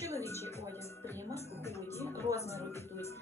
Чоловічий одяг примас, худі, розміру йдуть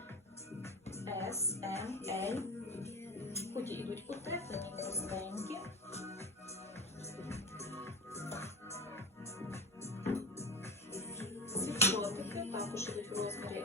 S, M, L. Худі йдуть утеплені, простенькі. Світшотики також йдуть в розмірі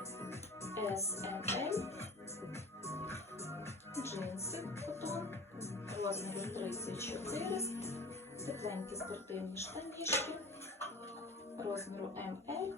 S, M, L. Джинси котон розміру 34. Тепленькі спортивні штанішки розміру ML.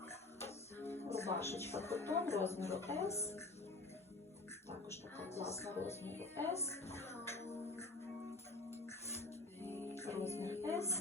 Рубашечка котон розміру S. Також така класна розміру S. Розмір S.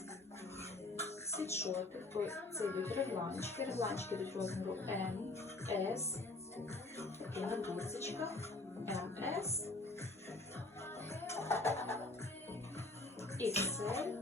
Світшоти. Це йдуть регланчики. Регланчики йдуть розміру M, S. Такі набусечка. MS. XL.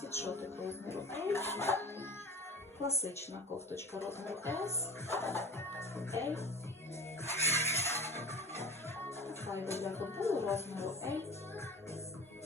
Світшотик розміру L. Класична кофточка розміру S. L. Така йде для футболу розміру L.